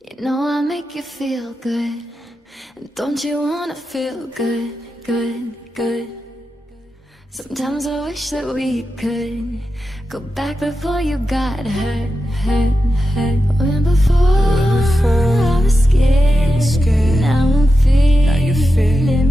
You know I make you feel good. Don't you wanna feel good, good, good? Sometimes I wish that we could go back before you got hurt, hurt, hurt. When before, I was scared, scared. now I'm feeling, Now you're feeling.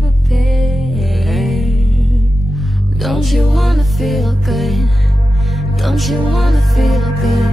Don't you wanna feel good? Don't you wanna feel good,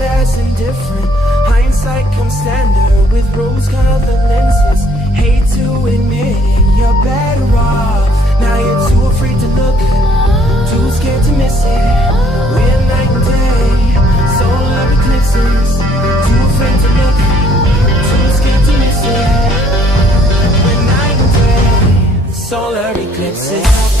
solar eclipses.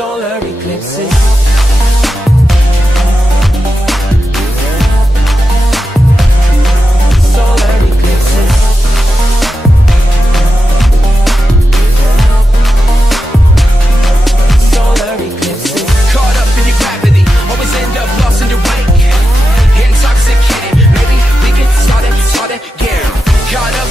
Solar eclipses.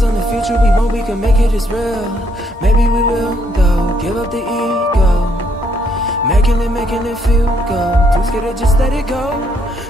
Depends on the future we want, we can make it as real. Maybe we will, though. Give up the ego. Making it, making it feel good. Too scared to just let it go.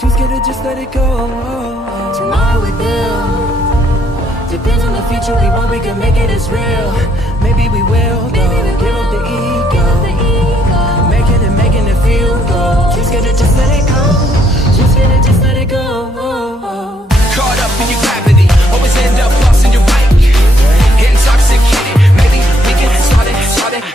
Too scared to just let it go. Tomorrow we build. Depends on the future we want, we can make it as real. Maybe we will, though.